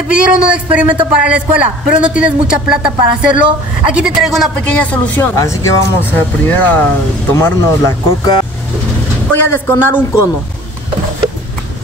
Te pidieron un experimento para la escuela, pero no tienes mucha plata para hacerlo. Aquí te traigo una pequeña solución. Así que vamos a primero a tomarnos la coca. Voy a desconar un cono.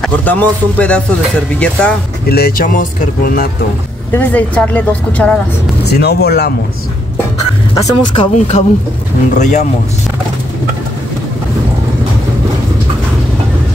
Cortamos un pedazo de servilleta y le echamos carbonato. Debes de echarle dos cucharadas. Si no volamos, Hacemos cabún, cabún. enrollamos.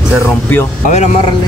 Se rompió. A ver, amárrale.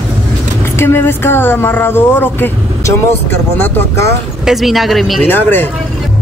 ¿Es que me ves cara de amarrador o qué? Echamos carbonato acá. Es vinagre, Miguel. Vinagre.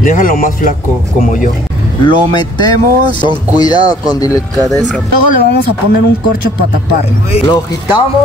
Déjalo más flaco como yo. Lo metemos con cuidado, con delicadeza. Luego le vamos a poner un corcho para taparlo. Lo quitamos.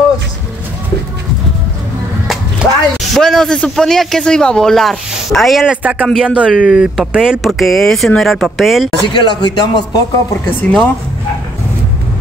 ¡Ay! Bueno, se suponía que eso iba a volar. A ella le está cambiando el papel porque ese no era el papel. Así que lo agitamos poco porque si no.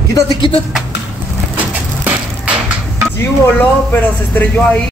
Quítate, quítate. Sí voló, pero se estrelló ahí.